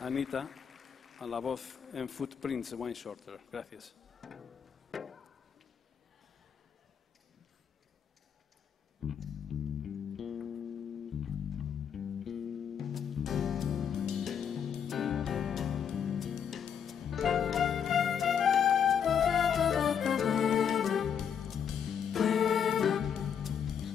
Anita a la voz en Footprints Wayne Shorter. Gracias.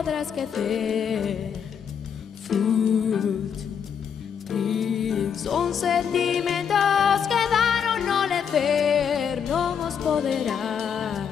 Ninguén podrá esquecer Footprints Son sentimentos que quedaron no lecer Non os poderás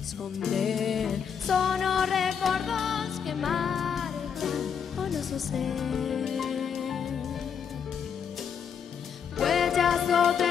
esconder. Son os recordos que marcan o noso ser. Huellas do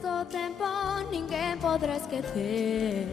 questo tempo ninguém poderá esquecer.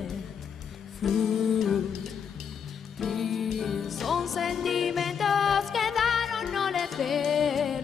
Son sentimientos que daron no le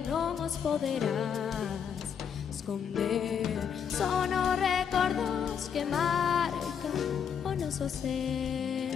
no os poderás esconder. Son los recuerdos que marcan o no ser.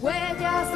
Huellas